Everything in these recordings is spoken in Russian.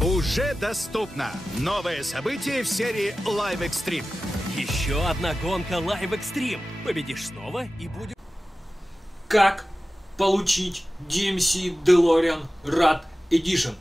Уже доступно новое событие в серии Live Extreme. Еще одна гонка Live Extreme. Победишь снова и будет... Как получить DMC DeLorean Rad Edition?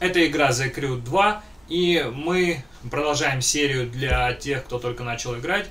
Это игра The Crew 2, и мы продолжаем серию для тех, кто только начал играть.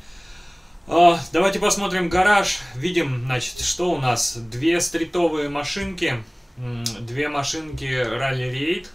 А, давайте посмотрим гараж. Видим, значит, что у нас. Две стритовые машинки, две машинки Rally Raid.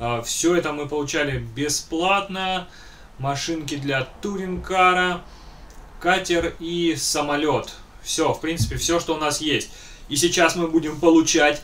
А, Все это мы получали бесплатно. Машинки для туринкара, катер и самолет. Все, в принципе, все, что у нас есть. И сейчас мы будем получать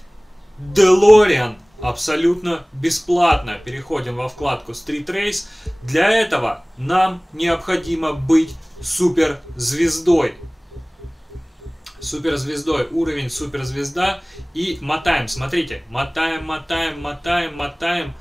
DeLorean абсолютно бесплатно. Переходим во вкладку Street Race. Для этого нам необходимо быть суперзвездой. Суперзвездой. Уровень суперзвезда. И мотаем. Смотрите. Мотаем, мотаем, мотаем, мотаем.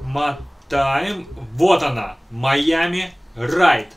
Мотаем. Вот она. Майами Райд.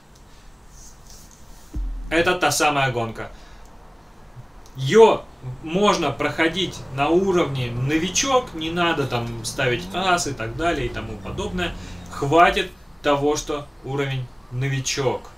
Это та самая гонка. Ее можно проходить на уровне новичок, не надо там ставить ас и так далее и тому подобное. Хватит того, что уровень новичок.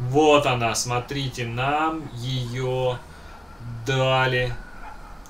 Вот она, смотрите, нам ее дали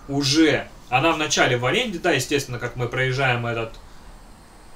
уже. Она в начале в аренде, да, естественно, как мы проезжаем этот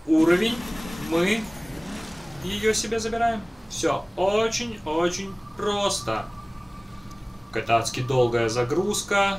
уровень, мы ее себе забираем. Все очень-очень просто. Катацки долгая загрузка.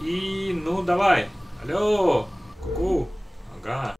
И, ну, давай. Алло. Ку-ку. Ага.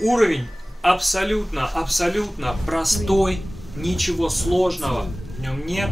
Уровень абсолютно, абсолютно простой. Ничего сложного в нем нет.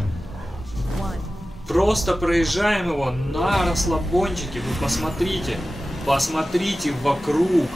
Просто проезжаем его на расслабончике. Вы посмотрите. Посмотрите вокруг.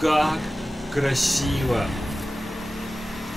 Как красиво.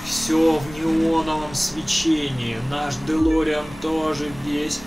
Все в неоновом свечении. Наш Делориан тоже весь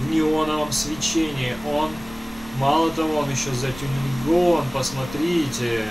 в неоновом свечении. Он, мало того, он еще затюнингован, посмотрите.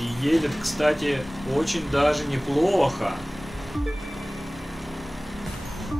И едет, кстати, очень даже неплохо.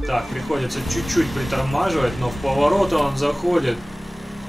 Так, приходится чуть-чуть притормаживать, но в повороты он заходит.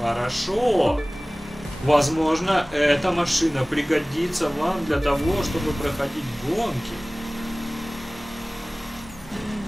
Хорошо. Возможно, эта машина пригодится вам для того, чтобы проходить гонки.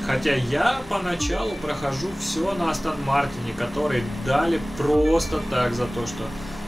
Хотя я поначалу прохожу все на Астон Мартине, который дали просто так за то, что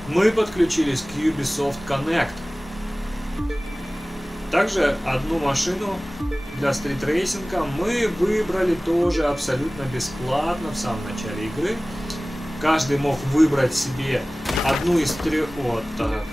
мы подключились к Ubisoft Connect. Также одну машину для стритрейсинга мы выбрали тоже абсолютно бесплатно в самом начале игры. Каждый мог выбрать себе одну из трех... Вот так.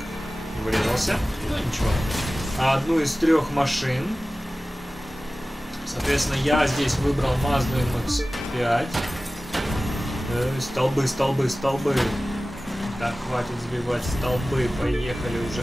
Врезался. Ну, ничего. Одну из трех машин. Соответственно, я здесь выбрал Mazda MX-5. Э, столбы, столбы, столбы. Так, хватит сбивать столбы. Поехали уже.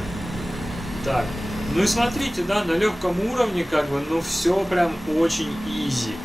Так. Ну и смотрите, да, на легком уровне, как бы, ну все прям очень изи.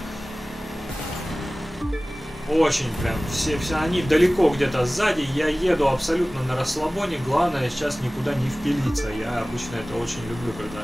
Очень прям, все, все они далеко где-то сзади, я еду абсолютно на расслабоне, главное сейчас никуда не впилиться. Я обычно это очень люблю, когда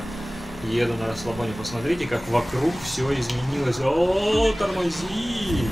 еду на расслабоне. Посмотрите, как вокруг все изменилось. О, тормози!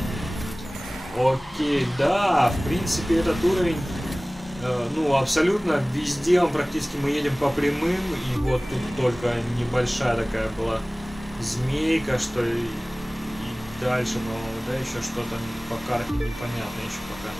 Окей, да, в принципе этот уровень, ну, абсолютно везде он практически мы едем по прямым, и вот тут только небольшая такая была змейка, что ли, дальше, но да, еще что-то по карте непонятно еще пока.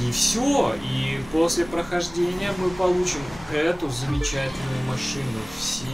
И все, и после прохождения мы получим эту замечательную машину. Все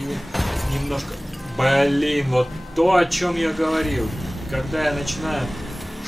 немножко... Блин, вот то, о чем я говорил. Когда я начинаю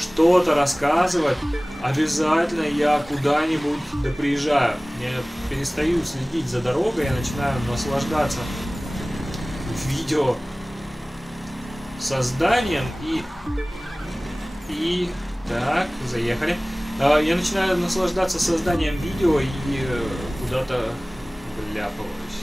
что-то рассказывать, обязательно я куда-нибудь да приезжаю. Я перестаю следить за дорогой, я начинаю наслаждаться видео созданием и... И... Так, заехали. А, я начинаю наслаждаться созданием видео и куда-то вляпываюсь.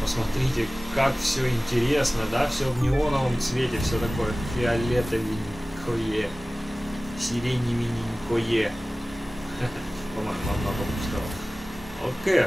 Посмотрите, как все интересно, да? Все в неоновом цвете, все такое фиолетовенькое, сиреневенькое. По-моему, мама сказала. Окей.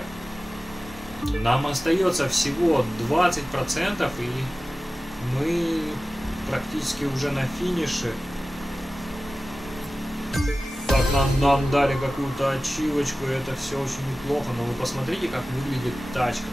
Нам остается всего 20% и мы практически уже на финише. Так, нам, нам дали какую-то ачивочку, это все очень неплохо, но вы посмотрите, как выглядит тачка.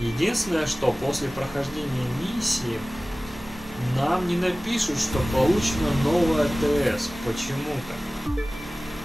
Единственное, что после прохождения миссии нам не напишут, что получена новая ТС. Почему-то.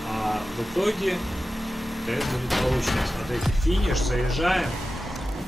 А в итоге ТС будет получена. Смотрите, финиш, заезжаем.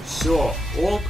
Все, ок.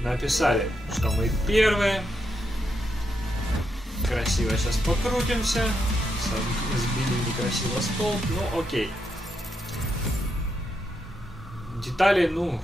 Написали, что мы первые. Красиво сейчас покрутимся. Сбили некрасиво столб. Ну, окей. Детали, ну,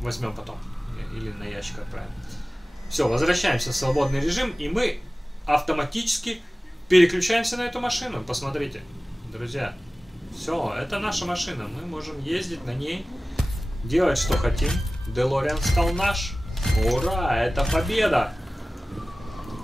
возьмем потом. Или на ящик отправим. Все, возвращаемся в свободный режим, и мы автоматически переключаемся на эту машину. Посмотрите, друзья. Все, это наша машина. Мы можем ездить на ней, делать что хотим. Делориан стал наш. Ура, это победа!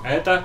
Это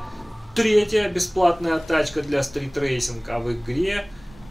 третья бесплатная тачка для стритрейсинга в игре.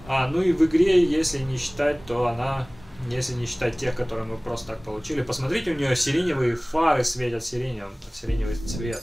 А, ну и в игре, если не считать, то она если не считать тех, которые мы просто так получили. Посмотрите, у нее сиреневые фары светят сиреневым, сиреневый цвет.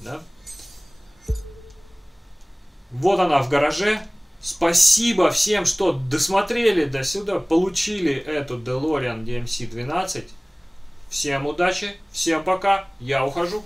Да? Вот она в гараже. Спасибо всем, что досмотрели до сюда, получили эту DeLorean DMC-12. Всем удачи, всем пока, я ухожу.